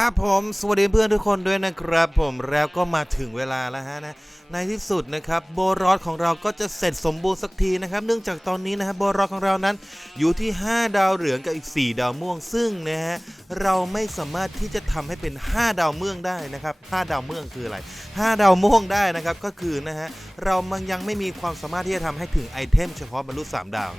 ครับผมสวัสดีเพื่อนทุกคนด้วยนะครับผมแล้วก็มาถึงเวลาแล้วฮะนะในที่สุดนะครับโบรอสของเราก็จะเสร็จสมบูรณ์สักทีนะครับ เนื่องจากตอนนี้นะฮะโบรอสของเรานั้นอยู่ที่ 5 ดาวเหลืองกับอีก 4 ดาวม่วงซึ่งนะฮะเราไม่สามารถที่จะทำให้เป็น 5 ดาวเมืองได้นะครับ5ดาวเมืองคืออะไร 5 ดาวม่วงได้นะครับก็คือนะฮะเรามันยังไม่มีความสามารถที่จะทำให้ถึงไอเทมเฉพาะบรรลุ3ดาว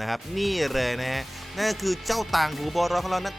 นะครับนี่เลยนะฮะนั่นคือเจ้าต่างหูโบรอสของเรานั้น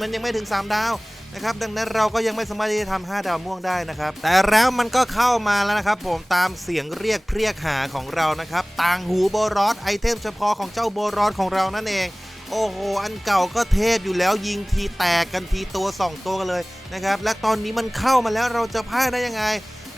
มันยังไม่ถึง 3 ดาว นะครับดังนั้นเราก็ยังไม่สามารถที่จะทำ5ดาวม่วงได้นะครับ แต่แล้วมันก็เข้ามาแล้วนะครับ ผมตามเสียงเรียกเรียกหาของเรานะครับต่างหูโบรอสไอเทมเฉพาะของเจ้าโบรอสของเรานั่นเองโอ้โห อันเก่าก็เทพอยู่แล้วยิงทีแตกกันทีตัว 2 ตัวกันเลยนะครับ และตอนนี้มันเข้ามาแล้วเราจะพลาดได้ยังไง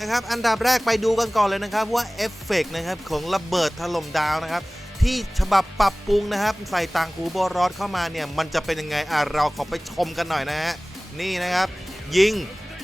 นะครับ อันดับแรกไปดูกันก่อนเลยนะครับว่าเอฟเฟกต์นะครับของระเบิดถล่มดาวนะครับ ที่ฉบับปรับปรุงนะครับ ใส่ต่างหูโบรอสเข้ามาเนี่ย มันจะเป็นยังไงอะเราขอไปชมกันหน่อยนะฮะ นี่นะครับ ยิง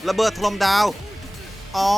ระเบิดถล่มดาว อ๋อ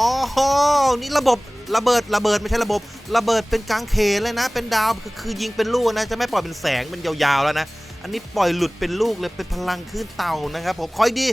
นี่ระบบระเบิดระเบิดไม่ใช่ระบบ ระเบิดเป็นกลางเขนเลยนะ เป็นดาวคือคือยิงเป็นลูกนะจะไม่ปล่อยเป็นแสงเป็นยาวๆแล้วนะ อันนี้ปล่อยหลุดเป็นลูกเลยเป็นพลังขึ้นเต่านะครับผมคอยดี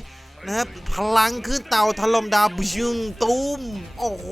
นะครับพลังขึ้นเต่าถล่มดาวบึ้งตุ้มโอ้โห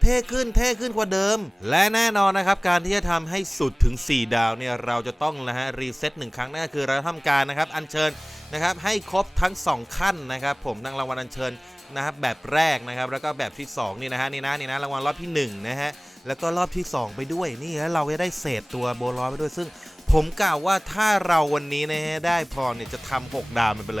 เท่ขึ้นเท่ขึ้นกว่าเดิม และแน่นอนนะครับ การที่จะทำให้สุดถึง 4 ดาวเนี่ยเราจะต้องนะฮะรีเซ็ตหนึ่งครั้งนั่นก็คือเราทำการนะครับ อัญเชิญ นะครับให้ครบทั้ง 2 ขั้นนะครับผมทั้งรางวัลอัญเชิญนะครับแบบแรกนะครับแล้วก็แบบที่ 2 นี่นะฮะนี่นะนี่นะรางวัลรอบที่ 1 นะฮะแล้วก็รอบที่ 2 ไปด้วยนี่แล้วเราจะได้เศษตัวโบลอยไปด้วยซึ่งผมกล่าวว่าถ้าเราวันนี้นะฮะได้พอเนี่ยจะทำ6ดาวมันไปเ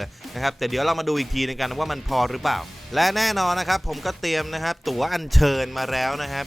ลยนะครับแต่เดี๋ยวเรามาดูอีกทีในกันว่ามันพอหรือเปล่า และแน่นอนนะครับผมก็เตรียมนะครับตั๋วอัญเชิญมาแล้วนะครับ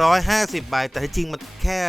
150 ใบ แต่ที่จริงมันแค่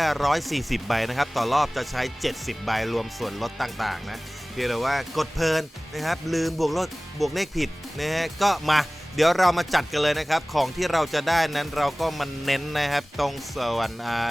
140 ใบนะครับ ต่อรอบจะใช้ 70 ใบ รวมส่วนลดต่าง ๆ นะ เพียงแต่ว่ากดเพลินนะครับ ลืมบวกลดบวกเลขผิดนะฮะก็มาเดี๋ยวเรามาจัดกันเลยนะครับ ของที่เราจะได้นั้นเราก็มาเน้นนะครับ ตรงส่วน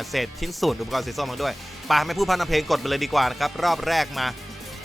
เศษชิ้นส่วนอุปกรณ์สีส้มมาด้วยปาไม่พูดพันธเพลงกดไปเลยดีกว่านะครับ รอบแรกมา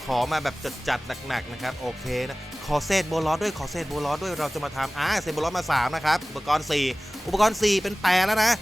ขอมาแบบจัดๆหนักๆนะครับ โอเคนะขอเศษโบลอสด้วยขอเศษโบลอสด้วยเราจะมาทำอ่าเศษโบลอสมา 3 นะครับ อุปกรณ์ 4 อุปกรณ์ 4 เป็น8แล้วนะ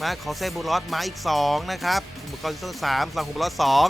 มาขอเศษโบลอสมาอีก 2 นะครับ อุปกรณ์ที่สามตังหูโบลอสสอง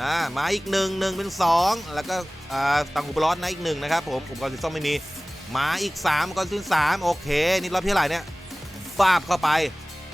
อ่ามาอีก1 1เป็น2แล้วก็อ่าตังหูบลอสนะอีก1นะครับผมอุปกรณ์สีส้มไม่มีมาอีก3อุปกรณ์ที่สามโอเค นี่รอบที่เท่าไหร่เนี่ยฟาบเข้าไป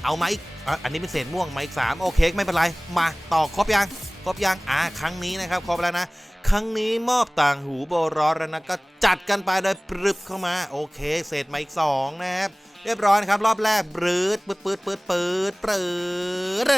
เอามาอีกอ,อันนี้เป็นเศษม่วงมาอีก3โอเค ไม่เป็นไร มาต่อครบยังครบยังอ่าครั้งนี้นะครับครบแล้วนะ ครั้งนี้มอบต่างหูโบรอสแล้วนะก็จัดกันไปเลยปรึบเข้ามา โอเคเศษมาอีกสองนะครับเรียบร้อยนะครับ รอบแรกปืดปืดปืดปืดปืดปืด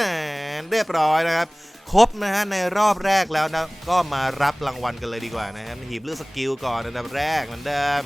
เรียบร้อยนะครับ ครบนะฮะในรอบแรกแล้วนะก็มารับรางวัลกันเลยดีกว่านะครับหีบเลือกสกิลก่อนอันดับแรกเหมือนเดิม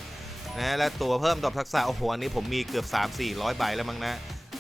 นะและตัวเพิ่มตอบทักษะโอ้โหอันนี้ผมมีเกือบ 3 4 0 0 ใบแล้วมั้งนะ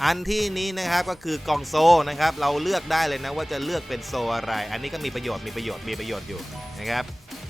อันที่นี้นะครับก็คือกล่องโซนะครับเราเลือกได้เลยนะว่าจะเลือกเป็นโซอะไร อันนี้ก็มีประโยชน์มีประโยชน์มีประโยชน์อยู่นะครับ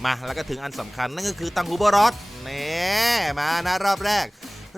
มาแล้วก็ถึงอันสำคัญนั่นก็คือตังหูบรอสเน่มานะรอบแรก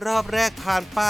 รอบแรกผ่านไป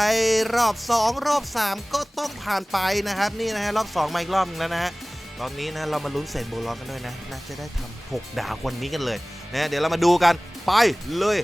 รอบ 2 รอบ 3 ก็ต้องผ่านไปนะครับ นี่นะฮะรอบ2มาอีกรอบนึงแล้วนะฮะ รอบนี้นะเรามาลุ้นเศษโบลอสกันด้วยนะน่าจะได้ทำ6ดาววันนี้กันเลยนะเดี๋ยวเรามาดูกันไปเลย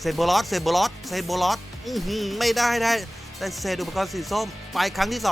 เศษโบลอสเศษโบลอสเศษโบลอสอื้อหือไม่ได้ได้ แต่เศษอุปกรณ์สีส้มไปครั้งที่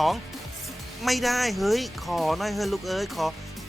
2 ไม่ได้เฮ้ยขอหน่อยเฮ้ยลูกเอ้ยขอ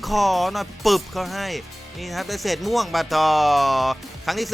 ขอหน่อยปึบเขาให้นี่ครับได้เศษม่วงมาต่อครั้งที่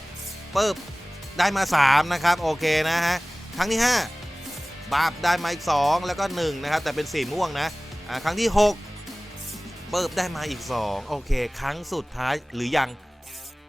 4ปึ๊บได้มา 3 นะครับ โอเคนะฮะครั้งที่ 5 บาบได้มาอีก 2 แล้วก็ 1 นะครับ แต่เป็นสีม่วงนะ ครั้งที่ 6 ปึ๊บได้มาอีก 2 โอเค ครั้งสุดท้ายหรือยัง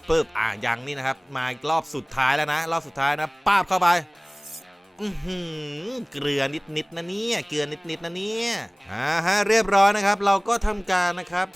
ปึ๊บอ่ายังนี่นะครับ มาอีกรอบสุดท้ายแล้วนะ รอบสุดท้ายนะป้าบเข้าไปอือหือเกลือนิดๆนะเนี่ยเกลือนิดๆนะเนี่ยอ่าฮะเรียบร้อยนะครับ เราก็ทำการนะครับ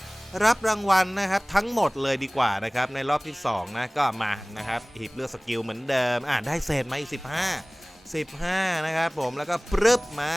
รับรางวัลนะครับทั้งหมดเลยดีกว่านะครับ ในรอบที่ 2 นะก็มานะครับหีบเลือกสกิลเหมือนเดิมอ่าได้เศษมาอีก15 15นะครับผมแล้วก็ปรึบมา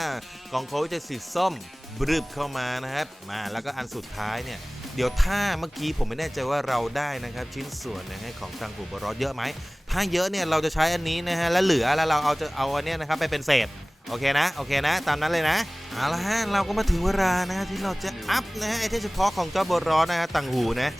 กองโค้ชจะสีส้ม บรึบเข้ามานะครับ มาแล้วก็อันสุดท้ายเนี่ย เดี๋ยวถ้าเมื่อกี้ผมไม่แน่ใจว่าเราได้นะครับ ชิ้นส่วนนะฮะของตังหูบรอสเยอะไหม ถ้าเยอะเนี่ยเราจะใช้อันนี้นะฮะ แล้วเหลือแล้วเราเอาจะเอาอันเนี้ยนะครับไปเป็นเศษ โอเคนะ โอเคนะ ตามนั้นเลยนะเอาละฮะ เราก็มาถึงเวลานะที่เราจะอัพนะฮะไอเทมเฉพาะของเจ้าบรอสนะฮะตังหูนะ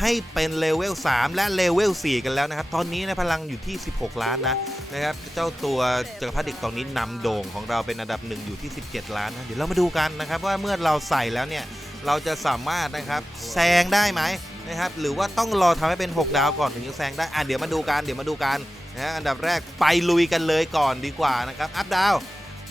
ให้เป็นเลเวล3และเลเวล4กันแล้วนะครับ ตอนนี้นะพลังอยู่ที่ 16 ล้านนะนะครับ เจ้าตัวจักรพรรดิกตอนนี้นำโด่งของเราเป็นอันดับหนึ่งอยู่ที่ 17 ล้านนะเดี๋ยวเรามาดูกันนะครับ ว่าเมื่อเราใส่แล้วเนี่ยเราจะสามารถนะครับแซงได้ไหมนะครับหรือว่าต้องรอทำให้เป็น 6 ดาวก่อนถึงจะแซงได้อะเดี๋ยวมาดูกันเดี๋ยวมาดูกันนะฮะอันดับแรกไปลุยกันเลยก่อนดีกว่านะครับ อัพดาว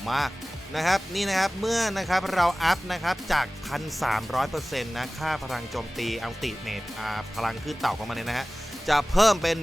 มา นะครับนี่นะครับเมื่อนะครับเราอัพนะครับจาก 1,300%นะค่าพลังโจมตีอัลติเมตพลังขึ้นเต่าของมันเนี่ยนะฮะจะเพิ่มเป็น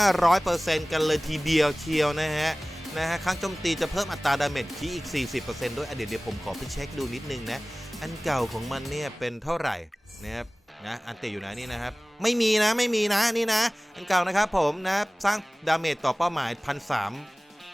1,500%กันเลยทีเดียวเชียวนะฮะนะฮะครั้งโจมตีจะเพิ่มอัตราดาเมจคีอีก 40%ด้วยอเดี๋ยวเดี๋ยวผมขอไปเช็คดูนิดนึงนะ อันเก่าของมันเนี่ยเป็นเท่าไหร่นะครับนะอันติอยู่นะนี่นะครับ ไม่มีนะไม่มีนะนี่นะ อันเก่านะครับผมนะสร้างดาเมจต่อเป้าหมายพันสาม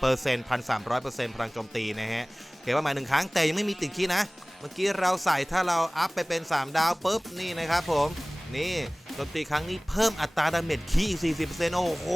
เปอร์เซ็นต์พันสามร้อยเปอร์เซ็นต์พลังโจมตีนะฮะเก็บเป้าหมายหนึ่งครั้งแต่ยังไม่มีติดคีย์นะ เมื่อกี้เราใส่ถ้าเราอัพไปเป็น 3 ดาวปุ๊บนี่นะครับผมนี่โจมตีครั้งนี้เพิ่มอัตราดาเมจคีย์อีก 40%โอ้โห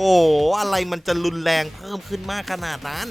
อะไรมันจะรุนแรงเพิ่มขึ้นมากขนาดนั้น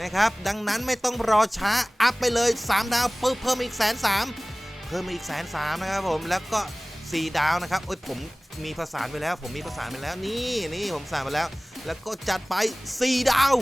นะครับ ดังนั้นไม่ต้องรอช้า อัพไปเลย 3 ดาวปึ๊บเพิ่มอีกแสนสามเพิ่มอีกแสนสามนะครับผม แล้วก็ 4 ดาวนะครับโอ้ยผมมีประสานไปแล้ว ผมมีประสานไปแล้วนี่นี่ผมประสานไปแล้ว แล้วก็จัดไป 4 ดาว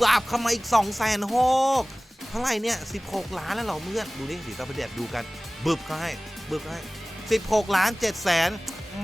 กราบเข้ามาอีก2องแสนหกเท่าไหร่เนี่ย16 ล้านแล้วเหรอเพื่อนดูนี่เดี๋ยวเราไปเด็ดดูกันบึบเขาให้บึบเขาให้16 ล้าน7แสน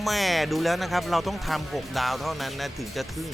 แม่ดูแล้วนะครับ เราต้องทำ6ดาวเท่านั้นนะถึงจะถึง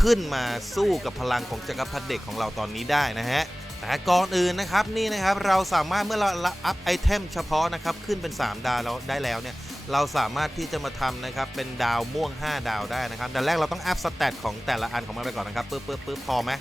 ขึ้นมาสู้กับพลังของจักรพรรดิเด็กของเราตอนนี้ได้นะฮะแต่ก่อนอื่นนะครับนี่นะครับเราสามารถเมื่อเราอัพไอเทมเฉพาะนะครับขึ้นเป็น 3 ดาวแล้วได้แล้วเนี่ยเราสามารถที่จะมาทำนะครับเป็นดาวม่วง 5 ดาวได้นะครับแต่แรกเราต้องอัพสแตทของแต่ละอันของมันไปก่อนนะครับปึ๊บปึ๊บปึ๊บพอไหม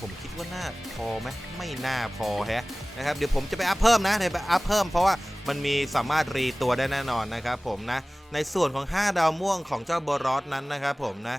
ผมคิดว่าน่าพอไหมไม่น่าพอแฮะนะครับเดี๋ยวผมจะไปอัพเพิ่มนะเดี๋ยวไปอัพเพิ่มเพราะว่ามันมีสามารถรีตัวได้แน่นอนนะครับผมนะในส่วนของ 5 ดาวม่วงของเจ้าบรอสนั้นนะครับผมนะ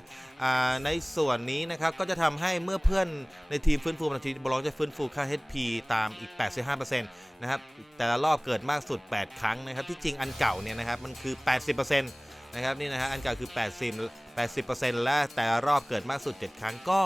ในส่วนนี้นะครับก็จะทำให้เมื่อเพื่อนในทีมฟื้นฟูนาทีบอลจะฟื้นฟูค่า HP ตามอีก 85%นะครับแต่ละรอบเกิดมากสุด 8 ครั้งนะครับที่จริงอันเก่าเนี่ยนะครับมันคือ 80%นะครับนี่นะฮะอันเก่าคือ 80 80%และแต่ละรอบเกิดมากสุด 7 ครั้งก็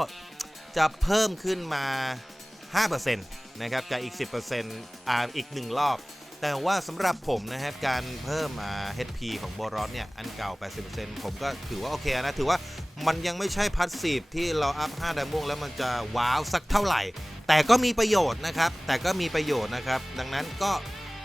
จะเพิ่มขึ้นมา 5%นะครับกับอีก 10%อ่าอีก 1 รอบ แต่ว่าสำหรับผมนะครับการเพิ่มมา HP ของโบรอสเนี่ย อันเก่า 80%ผมก็ถือว่าโอเคนะ ถือว่ามันยังไม่ใช่พัสซีฟที่เราอัพ 5 ดาม่วงแล้วมันจะว้าวสักเท่าไหร่ แต่ก็มีประโยชน์นะครับ แต่ก็มีประโยชน์นะครับ ดังนั้นก็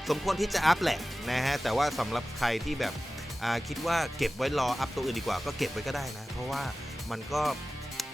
สมควรที่จะอัพแหละนะฮะ แต่ว่าสำหรับใครที่แบบอ่าคิดว่าเก็บไว้รออัพตัวอื่นดีกว่าก็เก็บไว้ก็ได้นะ เพราะว่ามันก็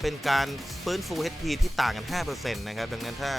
เป็นการฟื้นฟู HP ที่ต่างกัน 5%นะครับ ดังนั้นถ้า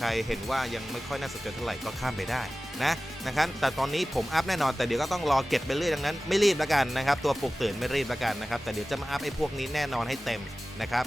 ใครเห็นว่ายังไม่ค่อยน่าสนใจเท่าไหร่ก็ข้ามไปได้นะนะครับ แต่ตอนนี้ผมอัพแน่นอนแต่เดี๋ยวก็ต้องรอเก็บไปเรื่อยดังนั้นไม่รีบแล้วกันนะครับ ตัวปลุกตื่นไม่รีบแล้วกันนะครับ แต่เดี๋ยวจะมาอัพไอ้พวกนี้แน่นอนให้เต็มนะครับ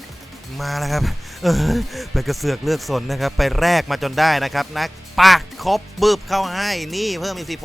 มาแล้วครับ เออไปกระเสือกเลือกสนนะครับ ไปแรกมาจนได้นะครับนะปากครบบึบเข้าให้นี่เพิ่มอีกสิบ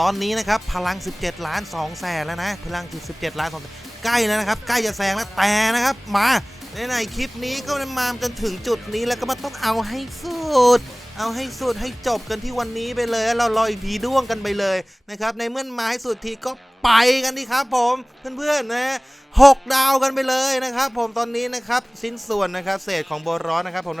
ตอนนี้นะครับพลัง 17 ล้าน2แสนแล้วนะ พลัง17ล้าน2ใกล้แล้วนะครับ ใกล้จะแซงแล้วแต่นะครับมา ในในคลิปนี้ก็มาจนถึงจุดนี้แล้วก็มาต้องเอาให้สุด เอาให้สุดให้จบกันที่วันนี้ไปเลยเรารออีกทีด้วงกันไปเลยนะครับ ในเมื่อมาให้สุดทีก็ไปกันดีครับผมเพื่อนๆนะหกดาวกันไปเลยนะครับ ผมตอนนี้นะครับชิ้นส่วนนะครับเศษของโบรอนนะครับ ผม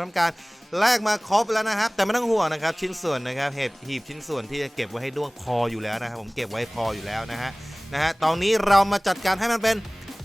ทำการแลกมาครบแล้วนะครับ แต่ไม่ต้องห่วงนะครับ ชิ้นส่วนนะครับเห็บหีบชิ้นส่วนที่จะเก็บไว้ให้ด้วงพออยู่แล้วนะครับ ผมเก็บไว้พออยู่แล้วนะฮะนะฮะตอนนี้เรามาจัดการให้มันเป็น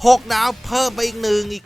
6 ดาวเพิ่มไปอีกหนึ่งอีก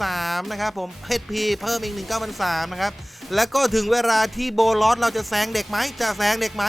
9,003นะครับผม HP เพิ่มอีก 1 9,003นะครับ แล้วก็ถึงเวลาที่โบลอสเราจะแซงเด็กไหมจะแซงเด็กไหม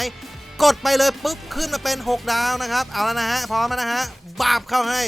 กดไปเลยปุ๊บขึ้นมาเป็น 6 ดาวนะครับ เอาแล้วนะฮะพร้อมแล้วนะฮะบาบเข้าให้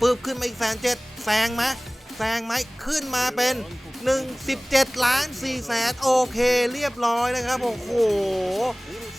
ปุ๊บขึ้นมาอีกแสนเจ็ดแซงไหมแซงไหมขึ้นมาเป็น 1 17 ล้าน4แสนโอเคเรียบร้อยนะครับ โอ้โห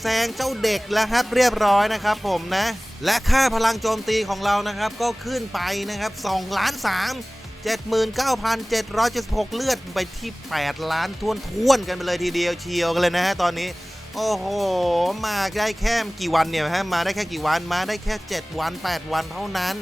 แซงเจ้าเด็กแล้วครับเรียบร้อยนะครับผมนะ และค่าพลังโจมตีของเรานะครับก็ขึ้นไปนะครับ2ล้าน3 79,776 เลือดไปที่ 8 ล้านทวนทวนๆกันไปเลยทีเดียวเชียวกันเลยนะฮะตอนนี้ โอ้โห มาได้แค่กี่วันเนี่ยฮะมาได้แค่กี่วันมาได้แค่ 7 วัน 8 วันเท่านั้น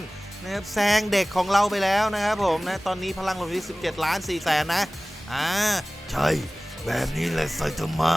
นะครับแซงเด็กของเราไปแล้วนะครับผมนะตอนนี้พลังเราที่ 17 ล้าน4แสนนะอ่าใช่ แบบนี้แหละไซตามะ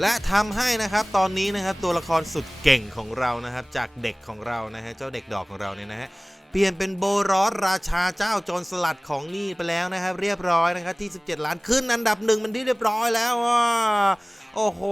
และทำให้นะครับตอนนี้นะครับตัวละครสุดเก่งของเรานะครับจากเด็กของเรานะฮะเจ้าเด็กดอกของเราเนี่ยนะฮะเปลี่ยนเป็นโบรอสราชาเจ้าโจรสลัดของนี่ไปแล้วนะครับ เรียบร้อยนะครับที่ 17 ล้านขึ้นอันดับหนึ่งมันที่เรียบร้อยแล้วอะโอ้โห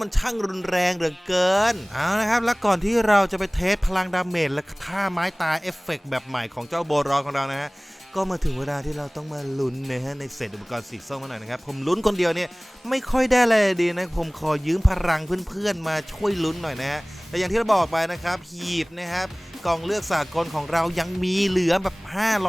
มันช่างรุนแรงเหลือเกินเอานะครับ แล้วก่อนที่เราจะไปเทสพลังดาเมจและท่าไม้ตายเอฟเฟกต์แบบใหม่ของเจ้าโบรอสของเรานะฮะ ก็มาถึงเวลาที่เราต้องมาลุ้นนะฮะในเศษอุปกรณ์สีส้มมาหน่อยนะครับ ผมลุ้นคนเดียวเนี่ยไม่ค่อยได้อะไรดีนะ ผมขอยืมพลังเพื่อนๆมาช่วยลุ้นหน่อยนะฮะแต่อย่างที่เราบอกไปนะครับหีบนะครับกองเลือกสากลของเรายังมีเหลือแบบ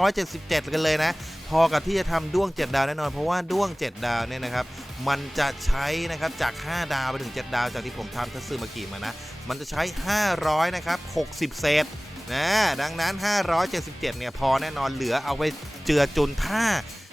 577 กันเลยนะ พอกับที่จะทำด้วง 7 ดาวแน่นอน เพราะว่าด้วง 7 ดาวเนี่ยนะครับ มันจะใช้นะครับจาก 5 ดาวไปถึง 7 ดาวจากที่ผมทำทัศน์มากิมานะ มันจะใช้ 500 นะครับ 60 เศษ นะดังนั้น 577 เนี่ยพอแน่นอนเหลือเอาไปเจือจุนท่า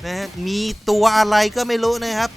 นะฮะมีตัวอะไรก็ไม่รู้นะครับ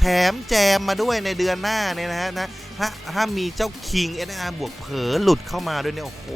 แถมแจมมาด้วยในเดือนหน้าเนี่ยนะฮะนะถ้าถ้ามีเจ้าคิงเอ r บวกเผลอหลุดเข้ามาด้วยเนี่ยโอ้โห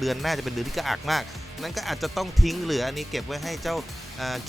เดือนหน้าจะเป็นเดือนที่กระอักมาก นั้นก็อาจจะต้องทิ้งเหลืออันนี้เก็บไว้ให้เจ้า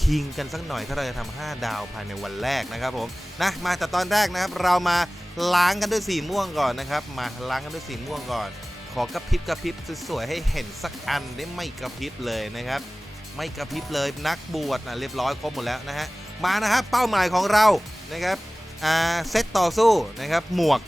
คิงกันสักหน่อยถ้าเราจะทำ5ดาวภายในวันแรกนะครับผมนะมาแต่ตอนแรกนะครับเรามาล้างกันด้วยสีม่วงก่อนนะครับ มาล้างกันด้วยสีม่วงก่อน ขอกระพริบกระพริบสวยๆให้เห็นสักอันได้ไม่กระพริบเลยนะครับ ไม่กระพริบเลยนักบวชนะเรียบร้อยครบหมดแล้วนะฮะมานะครับเป้าหมายของเรานะครับอ่าเซตต่อสู้นะครับหมวก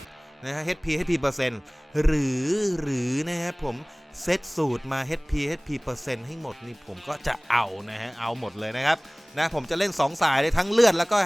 นะฮะ HP HP เปอร์เซ็นต์หรือหรือนะครับผมเซตสูตรมา HP HP เปอร์เซ็นต์ให้หมดนี่ผมก็จะเอานะฮะเอาหมดเลยนะครับนะผมจะเล่น 2 สายเลยทั้งเลือดแล้วก็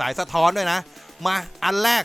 สายสะท้อนด้วยนะ มาอันแรก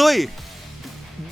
ลุย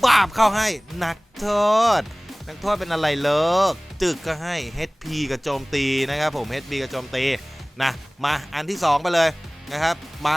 บาบเข้าให้นัก โทษ นักโทษเป็นอะไรเลิกจึกก็ให้ HP กับโจมตีนะครับผม HP กับโจมตีนะมาอันที่ 2 ไปเลยนะครับ มา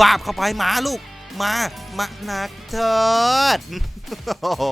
บาบเข้าไปหมาลูกมามานักโทษโอ้โห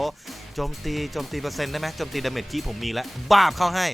โจมตีโจมตีเปอร์เซ็นต์ได้ไหมโจมตีดาเมจที่ผมมีแล้วบาบเข้าให้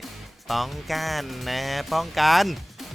ป้องกันนะป้องกัน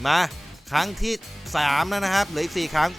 มาครั้งที่ 3 แล้วนะครับเหลืออีก4ครั้ง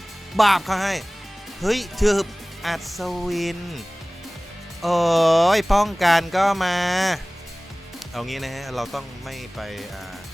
บาบเข้าให้ เฮ้ยเชือบอัศวิน โอ้ยป้องกันก็มา เอางี้นะฮะเราต้องไม่ไป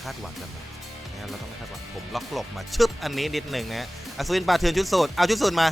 คาดหวังกันนะฮะเราต้องไม่คาดหวังผมล็อกหลบมาชึบอันนี้นิดหนึ่งนะฮะอัศวินปาเทือนชุดสูตรเอาชุดสูตรมา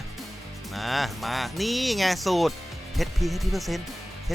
มามานี่ไงสูตร HP HP เปอร์เซ็นต์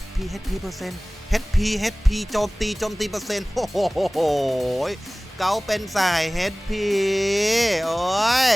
HP HP เปอร์เซ็นต์ HP HP โจมตีโจมตีเปอร์เซ็นต์โอ้โหเกาเป็นสาย HP โอ้ย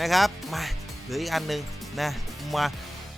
นะครับมาหลืออีกอันหนึ่งนะมา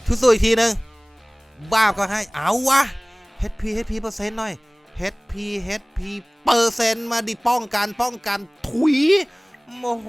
ชุดสูตรอีกทีหนึ่ง บ้าก็ให้เอาวะ HP HP เปอร์เซ็นต์หน่อย HP HP เปอร์เซ็นต์มาดิป้องกันป้องกันถุยโอ้โห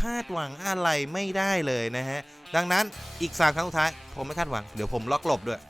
คาดหวังอะไรไม่ได้เลยนะฮะ ดังนั้นอีกสามครั้งสุดท้าย ผมไม่คาดหวัง เดี๋ยวผมล็อกหลบด้วย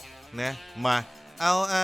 นะมาเอาอ่า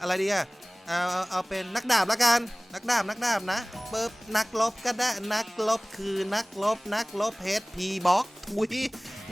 อะไรดีอะเอาเอาเอาเป็นนักดาบละกัน นักดาบนักดาบนะเปิบนักลบก็ได้นักลบคือนักลบนักลบเพชรพีบ็อกทุย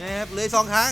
นะครับเลยสองครั้ง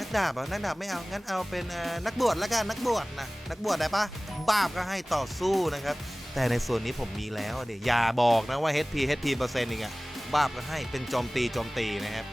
นักดาบเหรอนักดาบไม่เอา งั้นเอาเป็นนักบวชแล้วกัน นักบวชนะ นักบวชได้ปะบาปก็ให้ต่อสู้นะครับ แต่ในส่วนนี้ผมมีแล้วเดี๋ยวอย่าบอกนะว่า HP HP เปอร์เซ็นต์อีกอะบาปก็ให้เป็นโจมตีโจมตีนะครับ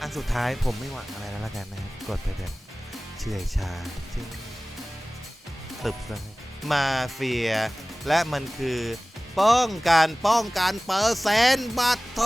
อันสุดท้ายผมไม่หวังอะไรแล้วละกันนะครับ กดไปแบบเฉื่อยชาจึงตึบเลยมาเฟีย และมันคือป้องกันป้องกันเปอร์เซ็นต์บัตโท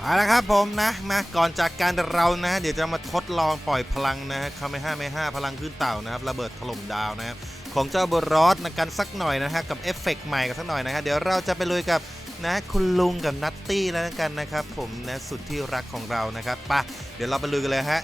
มาแล้วครับผมนะมาก่อนจากการเรานะ เดี๋ยวจะมาทดลองปล่อยพลังนะฮะคาเมห้าไม่ห้าพลังขึ้นเต่านะครับระเบิดถล่มดาวนะครับของเจ้าบรอสนะกันสักหน่อยนะฮะกับเอฟเฟกต์ใหม่กันสักหน่อยนะฮะเดี๋ยวเราจะไปลุยกับนะคุณลุงกับนัตตี้แล้วกันนะครับผมนะสุดที่รักของเรานะครับไปะเดี๋ยวเราไปลุยกันเลยฮะ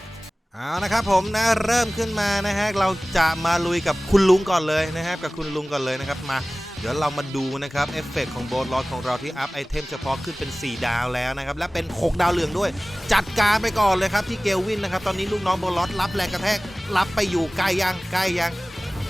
เอานะครับผมนะเริ่มขึ้นมานะฮะเราจะมาลุยกับคุณลุงก่อนเลยนะครับกับคุณลุงก่อนเลยนะครับมา เดี๋ยวเรามาดูนะครับเอฟเฟกต์ของโบสลอดของเราที่อัพไอเทมเฉพาะขึ้นเป็น 4 ดาวแล้วนะครับ และเป็น 6 ดาวเหลืองด้วย จัดการไปก่อนเลยครับที่เกลวินนะครับ ตอนนี้ลูกน้องโบลอดรับแรงกระแทก รับไปอยู่ใกล้ยังใกล้ยัง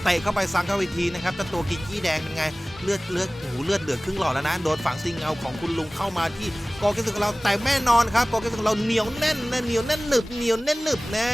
เตะเข้าไปซ้ำเข้าอีกทีนะครับแต่ตัวกิกกี้แดงเป็นไง เลือดเลือดโอ้โหเลือดเหลือครึ่งหลอดแล้วนะโดนฝังซิงเงาของคุณลุงเข้ามาที่กอเกสึของเราแต่แม่นอนครับกอเกสึของเราเหนียวแน่นนะเหนียวแน่นหนึบเหนียวแน่นหนึบแน่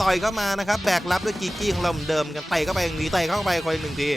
ต่อยเข้ามานะครับแบกรับด้วยกิกกี้ของเราเหมือนเดิมกันเตะเข้าไปอย่างนี้เตะเข้าไปคนหนึ่งที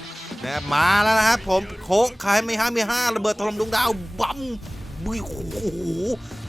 นะครับมาแล้วนะครับผมโค้งขายไม่ห้ามีห้าระเบิดถล่มดวงดาวบัมบุยโอ้โห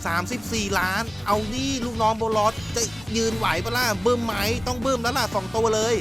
สามสิบสี่ล้าน เอานี่ลูกน้องโบลอสจะยืนไหวปะล่ะเบิ้มไหมต้องเบิ้มแล้วล่ะสองตัวเลย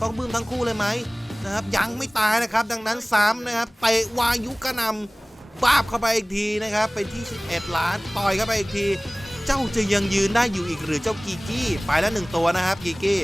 ต้องเบิ้มทั้งคู่เลยไหม นะครับยังไม่ตายนะครับ ดังนั้นซ้ำนะครับไปวายุกระนำบ้าบเข้าไปอีกทีนะครับเป็นที่ 11 ล้านต่อยเข้าไปอีกที เจ้าจะยังยืนได้อยู่อีกหรือเจ้ากีกี้ไปแล้วหนึ่งตัวนะครับกีกี้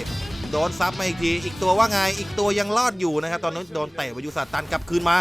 โดนซับมาอีกที อีกตัวว่าไงอีกตัวยังรอดอยู่นะครับ ตอนนั้นโดนเตะวายุสาตันกลับคืนมา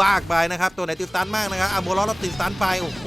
บ้ากไปนะครับ ตัวไหนติดสตันมากนะครับอาโมลอสติดสตันไปโอ้โห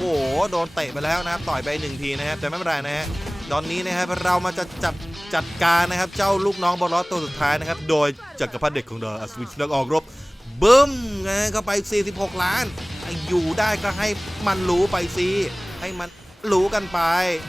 โดนเตะไปแล้วนะครับต่อยไปหนึ่งทีนะครับแต่ไม่เป็นไรนะฮะ ตอนนี้นะครับเรามาจะจัดจัดการนะครับเจ้าลูกน้องบอลลอสตัวสุดท้ายนะครับ โดยจักรพรรดิเด็กของเราอัศวินนักออกรบบึ้มไงเข้าไป 46 ล้าน อยู่ได้ก็ให้มันรู้ไปสิให้มันรู้กันไป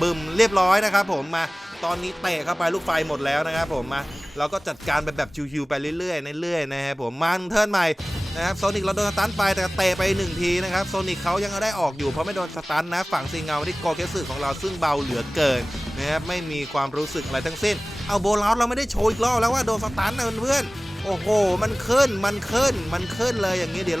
บึ้มเรียบร้อยนะครับ ผมมาตอนนี้เตะเข้าไปลูกไฟหมดแล้วนะครับผมมาเราก็จัดการไปแบบชิวๆไปเรื่อยๆเรื่อยๆนะครับผมมันเทิร์นใหม่ นะครับโซนิกเราโดนสตันไปแต่เตะไปหนึ่งทีนะครับโซนิกเขายังได้ออกอยู่เพราะไม่โดนสตันนะฝั่งซีเงาที่โกเคสึของเราซึ่งเบาเหลือเกินนะครับไม่มีความรู้สึกอะไรทั้งสิ้น เอาโบลาสเราไม่ได้โชว์อีกรอบแล้วว่าโดนสตันนะเพื่อนโอ้โห มันขึ้น มันขึ้น มันขึ้นเลยอย่างนี้เดี๋ยว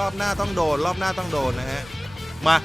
รอบหน้าต้องโดน รอบหน้าต้องโดนนะฮะ มา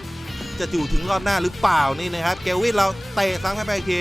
จะอยู่ถึงรอบหน้าหรือเปล่านี่นะครับ เกลวินเราเตะซ้ำเข้าไปอีกที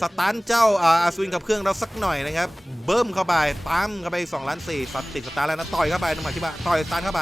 สตันเจ้าอาอาสวินกับเครื่องเราสักหน่อยนะครับ เบิ้มเข้าไปปั๊มเข้าไป2ล้าน4สัตติดสตาร์แล้วนะต่อยเข้าไปน้ำมันที่บ้าต่อยสตันเข้าไป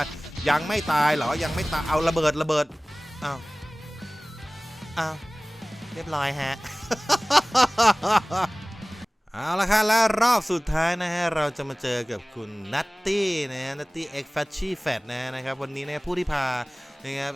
ยังไม่ตายเหรอยังไม่ตายเอาระเบิดระเบิดอ้าวอ้าวเรียบร้อยฮะเอาละครับและรอบสุดท้ายนะฮะเราจะมาเจอกับคุณนัตตี้นะฮะนัตตี้เอ็กฟัชชี่แฟตนะนะครับวันนี้นะผู้ที่พา นะครับ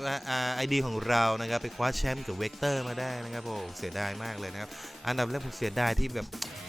ไอดีของเรานะครับไปคว้าแชมป์กับเวกเตอร์มาได้นะครับโอ้เสียดายมากเลยนะครับ อันดับแรกผมเสียดายที่แบบ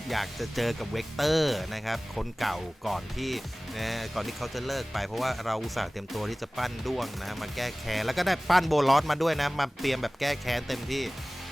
อยากจะเจอกับเวกเตอร์นะครับคนเก่าก่อนที่นะก่อนที่เขาจะเลิกไป เพราะว่าเราอุตส่าห์เตรียมตัวที่จะปั้นด้วงนะมาแก้แค้นแล้วก็ได้ปั้นโบลอสมาด้วยนะมาเตรียมแบบแก้แค้นเต็มที่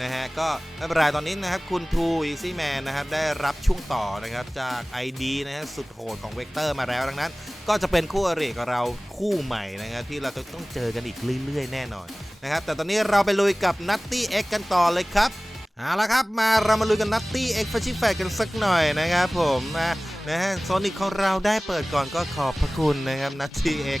นะฮะก็ไม่เป็นไรตอนนี้นะครับคุณทูอีซี่แมนนะครับได้รับช่วงต่อนะครับจาก ID นะฮะสุดโหดของเวกเตอร์มาแล้วดังนั้น ก็จะเป็นคู่อริกับเราคู่ใหม่นะครับที่เราจะต้องเจอกันอีกเรื่อยๆ แน่นอนนะครับแต่ตอนนี้เราไปลุยกับนัตตี้เอ็กกันต่อเลยครับเอาละครับมาเรามาลุยกันนัตตี้เอ็กฟชิแฟกันสักหน่อยนะครับผมนะนะฮะโซนิกของเราได้เปิดก่อนก็ขอบพระคุณนะครับนัตตี้เอ็ก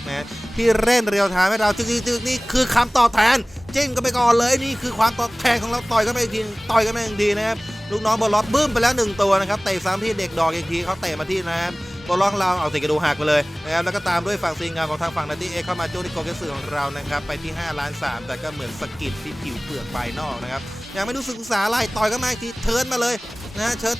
นะที่เล่นเรียวไทม์ให้เราจึ๊กๆๆนี่คือคำตอบแทน จิ้งก็ไปก่อนเลยนี่คือความตอแทนของเราต่อยกันไปอีกทีต่อยกันไปอีกทีนะครับลูกน้องบอลล็อกบึ้มไปแล้วหนึ่งตัวนะครับเตะซ้ำที่เด็กดอกอีกทีเขาเตะมาที่นะครับบอลล็อกเราเอาติกระดูหักไปเลยนะครับแล้วก็ตามด้วยฝั่งซีงามของทางฝั่งนัตตี้เอ็กเข้ามาโจที่โกเกสึของเรานะครับไปที่5ล้าน3แต่ก็เหมือนสกิดที่ผิวเปลือกภายนอกนะครับยังไม่รู้สึกษาอะไรต่อยก็มาอีกทีเทิร์นมาเลยนะเชิญ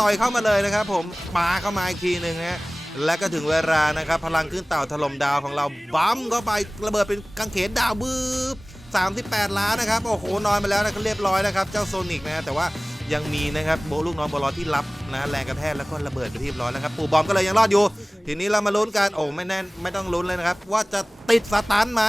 ต่อยเข้ามาเลยนะครับผมปาเข้ามาอีกทีหนึ่งนะฮะและก็ถึงเวลานะครับพลังขึ้นเต่าถล่มดาวของเราบัมเข้าไประเบิดเป็นกังเขนดาวบืบ 38 ล้านนะครับ โอ้โห นอนไปแล้วนะครับเรียบร้อยนะครับ เจ้าโซนิกนะแต่ว่ายังมีนะครับโบลูกน้องบอลลอที่รับนะแรงกระแทกแล้วก็ระเบิดไปที่เรียบร้อยแล้วครับปูบอมก็เลยยังรอดอยู่ ทีนี้เรามาลุ้นกันโอ้ไม่แน่ไม่ต้องลุ้นเลยนะครับว่าจะติดสตันไหม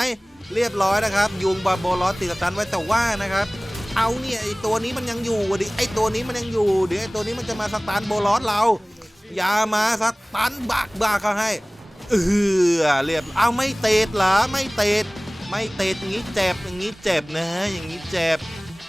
เรียบร้อยนะครับยุงบาโบลอติดสตันไว้แต่ว่านะครับเอาเนี่ยไอตัวนี้มันยังอยู่ดิไอตัวนี้มันยังอยู่เดี๋ยวไอตัวนี้มันจะมาสตันโบลอสเราอย่ามาสตันบักบักเขาให้เออเรียบเอาไม่เตะหรอไม่เตะ ไม่เตะอย่างนี้เจ็บอย่างนี้เจ็บนะฮะอย่างนี้เจ็บ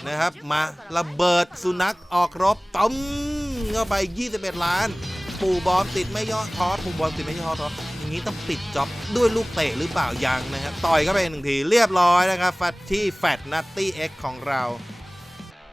นะครับ มาระเบิดสุนัขออกรบต้มเข้าไป 21 ล้าน ปู่บอมติดไม่ย่อท้อปู่บอมติดไม่ย่อท้ออย่างนี้ต้องปิดจ็อบด้วยลูกเตะหรือเปล่ายังนะฮะต่อยเข้าไปหนึ่งทีเรียบร้อยนะครับฟัดที่แฟตนัตตี้เอ็กของเรา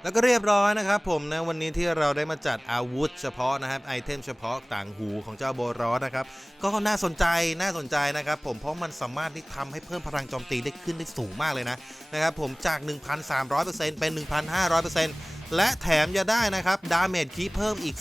แล้วก็เรียบร้อยนะครับผมนะวันนี้ที่เราได้มาจัดอาวุธเฉพาะนะครับไอเทมเฉพาะต่างหูของเจ้าโบรอสนะครับก็น่าสนใจน่าสนใจนะครับผมเพราะมันสามารถที่ทำให้เพิ่มพลังโจมตีได้ขึ้นได้สูงมากเลยนะนะครับผมจาก 1,300%เป็น 1,500%และแถมจะได้นะครับดาเมจคีเพิ่มอีก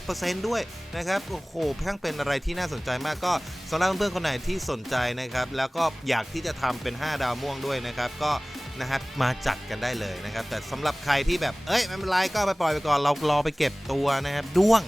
40%ด้วยนะครับโอ้โหเพิ่งเป็นอะไรที่น่าสนใจมากก็สำหรับเพื่อนๆคนไหนที่สนใจนะครับแล้วก็อยากที่จะทำเป็น 5 ดาวม่วงด้วยนะครับก็ นะครับ มาจัดกันได้เลยนะครับ แต่สำหรับใครที่แบบเอ้ยไม่เป็นไรก็ไปปล่อยไปก่อนเรารอไปเก็บตัวนะครับด้วง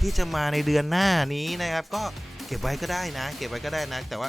ที่จะมาในเดือนหน้านี้นะครับ ก็เก็บไว้ก็ได้นะ เก็บไว้ก็ได้นะ แต่ว่า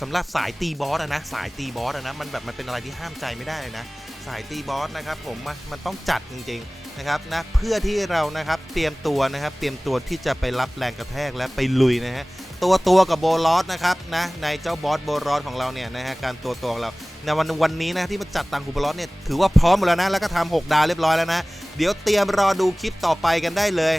สำหรับสายตีบอสนะสายตีบอสนะมันแบบมันเป็นอะไรที่ห้ามใจไม่ได้เลยนะ สายตีบอสนะครับ ผมมันมันต้องจัดจริงๆนะครับนะเพื่อที่เรานะครับเตรียมตัวนะครับ เตรียมตัวที่จะไปรับแรงกระแทกและไปลุยนะฮะตัวตัวกับโบลอสนะครับนะในเจ้าบอสโบลอสของเราเนี่ยนะฮะการตัวตัวของเรา ในวันวันนี้นะที่มาจัดตังคูบอลอสเนี่ยถือว่าพร้อมหมดแล้วนะ แล้วก็ทำ6ดาวเรียบร้อยแล้วนะ เดี๋ยวเตรียมรอดูคลิปต่อไปกันได้เลย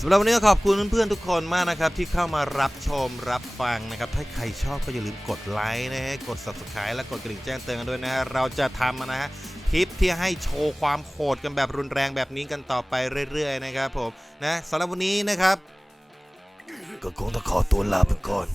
สำหรับวันนี้ขอบคุณเพื่อนๆทุกคนมากนะครับที่เข้ามารับชมรับฟังนะครับ ถ้าใครชอบก็อย่าลืมกดไลค์นะฮะกด subscribe และกดกระดิ่งแจ้งเตือนกันด้วยนะฮะเราจะทำนะฮะคลิปที่ให้โชว์ความโหดกันแบบรุนแรงแบบนี้กันต่อไปเรื่อยๆนะครับผมนะสำหรับวันนี้นะครับ ก็คงต้องขอตัวลาไปก่อน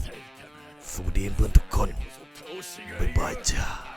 สวัสดีเพื่อนทุกคนบ๊ายบายจ้า